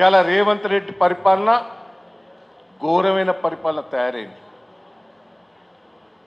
ఇవాళ రేవంత్ రెడ్డి పరిపాలన ఘోరమైన పరిపాలన తయారైంది.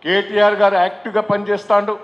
కేటీఆర్ గారు యాక్టివ్గా పనిచేస్తాడు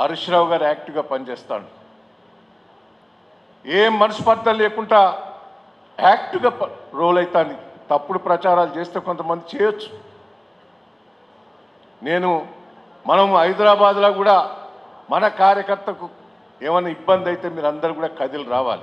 హరీష్ రావు గారు యాక్టివ్గా పనిచేస్తాడు. ఏం మనస్పర్ధ లేకుండా యాక్టివ్గా ప- రోల్ అవుతాను తప్పుడు ప్రచారాలు చేస్తే కొంతమంది చేయొచ్చు. నేను మనం హైదరాబాద్లో కూడా మన కార్యకర్తకు ఏమైనా ఇబ్బంది అయితే మీరు అందరు కూడా కదిలి రావాలి.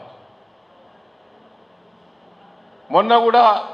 మొన్న కూడా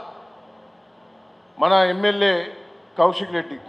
మన ఎమ్మెల్యే కౌశిక్ రెడ్డి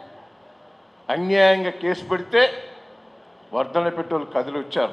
అన్యాయంగా కేసు పెడితే వర్ధన పెట్టోళ్ళు కదిలి వచ్చారు.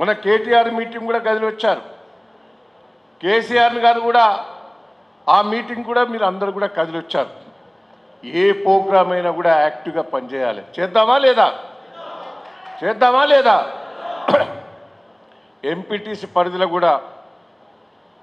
మన కేటీఆర్ మీటింగ్ కూడా కదిలి వచ్చారు. కేసీఆర్ గారు కూడా ఆ మీటింగ్ కూడా మీరు అందరు కూడా కదిలి వచ్చారు. ఏ ప్రోగ్రామ్ అయినా కూడా యాక్టివ్గా పనిచేయాలి. చేద్దామా లేదా? చేద్దామా లేదా? ఎంపీటీసీ పరిధిలో కూడా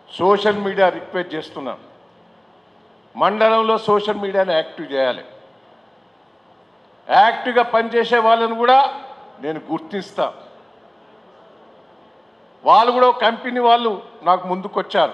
సోషల్ మీడియా రిక్వెస్ట్ చేస్తున్నాం. మండలంలో సోషల్ మీడియాను యాక్టివ్ చేయాలి. యాక్టివ్గా పనిచేసే వాళ్ళని కూడా నేను గుర్తిస్తా. వాళ్ళు కూడా ఒక కంపెనీ వాళ్ళు నాకు ముందుకొచ్చారు.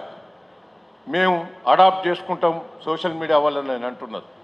మేము అడాప్ట్ చేసుకుంటాం సోషల్ మీడియా వల్ల నేను అంటున్నారు.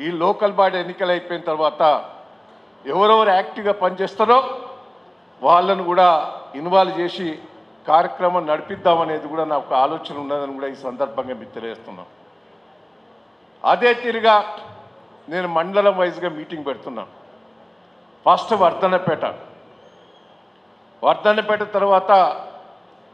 ఈ లోకల్ బాడీ ఎన్నికలు అయిపోయిన తర్వాత ఎవరెవరు యాక్టివ్గా పనిచేస్తారో వాళ్ళను కూడా ఇన్వాల్వ్ చేసి కార్యక్రమం నడిపిద్దామనేది కూడా నాకు ఆలోచన ఉన్నదని కూడా ఈ సందర్భంగా మీకు తెలియజేస్తున్నాం. అదే తిరిగా నేను మండలం వైజ్గా మీటింగ్ పెడుతున్నా ఫస్ట్ వర్ధనపేట. వర్ధనపేట తర్వాత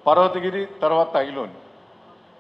పర్వతగిరి తర్వాత ఐలోని.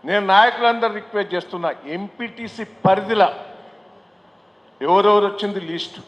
నేను నాయకులందరూ రిక్వెస్ట్ చేస్తున్నా ఎంపీటీసీ పరిధిలో ఎవరెవరు వచ్చింది లిస్టు.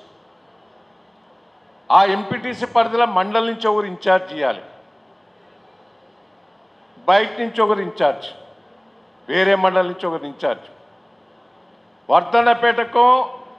ఆ ఎంపీటీసీ పరిధిలో మండలి నుంచి ఎవరు ఇన్ఛార్జ్ చేయాలి? బయట నుంచి ఒకరు ఇన్ఛార్జ్ వేరే మండలం నుంచి ఒకరు ఇన్ఛార్జ్ వర్ధనపేటకు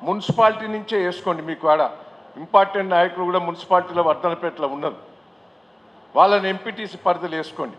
మున్సిపాలిటీ నుంచే వేసుకోండి మీకు ఆడ. ఇంపార్టెంట్ నాయకులు కూడా మున్సిపాలిటీలో వర్ధనపేటలో ఉన్నారు. వాళ్ళని ఎంపీటీసీ పరిధిలో వేసుకోండి.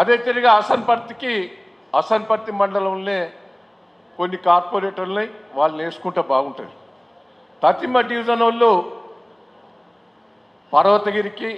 అదే తిరిగి అసన్పర్తికి అసన్పర్తి మండలంలోనే కొన్ని కార్పొరేటర్లని వాళ్ళని వేసుకుంటే బాగుంటుంది. తతిమ డివిజన్ వాళ్ళు పర్వతగిరికి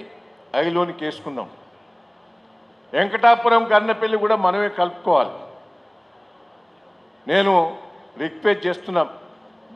ఐలోనికి వేసుకుందాం వెంకటాపురం కన్నపల్లి కూడా మనమే కలుపుకోవాలి. నేను రిక్వెస్ట్ చేస్తున్నాం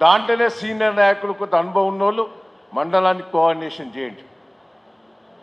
దాంట్లోనే సీనియర్ నాయకులు కొంత అనుభవం ఉన్నోళ్ళు మండలాన్ని కోఆర్డినేషన్ చేయండి.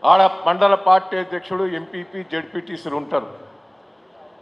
ఆడ మండల పార్టీ అధ్యక్షుడు ఎంపీపీ జడ్పీటీసీలు ఉంటారు.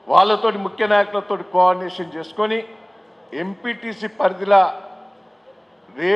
వాళ్ళతో ముఖ్య నాయకులతో కోఆర్డినేషన్ చేసుకొని ఎంపీటీసీ పరిధిలో రే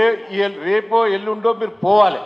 రేపో ఎల్లుండో మీరు పోవాలి.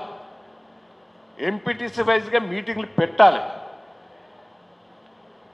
ఎంపీటీసీ వైజ్గా మీటింగ్లు పెట్టాలి.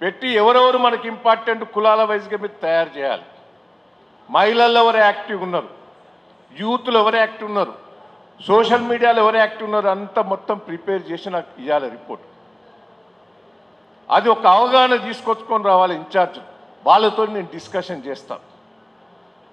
పెట్టి ఎవరెవరు మనకి ఇంపార్టెంట్ కులాల వైజ్గా మీరు తయారు చేయాలి. మహిళల్లో ఎవరు యాక్టివ్ ఉన్నారు? యూత్లో ఎవరు యాక్టివ్ ఉన్నారు? సోషల్ మీడియాలో ఎవరు యాక్టివ్ ఉన్నారు? అంతా మొత్తం ప్రిపేర్ చేసి నాకు ఇవ్వాలి రిపోర్ట్. అది ఒక అవగాహన తీసుకొచ్చుకొని రావాలి ఇన్ఛార్జ్. వాళ్ళతో నేను డిస్కషన్ చేస్తాను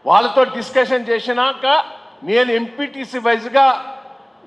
వాళ్ళతో డిస్కషన్ చేసినాక నేను ఎంపీటీసీ వైజ్గా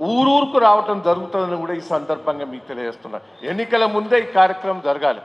ఊరూరుకు రావటం జరుగుతుందని కూడా ఈ సందర్భంగా మీకు తెలియజేస్తున్నా. ఎన్నికల ముందే ఈ కార్యక్రమం జరగాలి.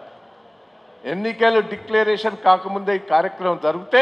ఎన్నికలు డిక్లరేషన్ కాకముందే ఈ కార్యక్రమం జరిగితే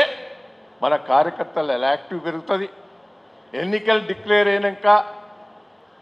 మన కార్యకర్తల యాక్టివ్ పెరుగుతుంది. ఎన్నికలు డిక్లేర్ అయినాక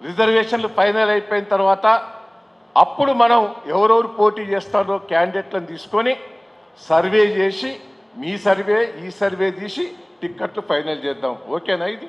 రిజర్వేషన్లు ఫైనల్ అయిపోయిన తర్వాత అప్పుడు మనం ఎవరెవరు పోటీ చేస్తారో క్యాండిడేట్లను తీసుకొని సర్వే చేసి మీ సర్వే ఈ సర్వే తీసి టిక్కెట్లు ఫైనల్ చేద్దాం. ఓకేనా ఇది?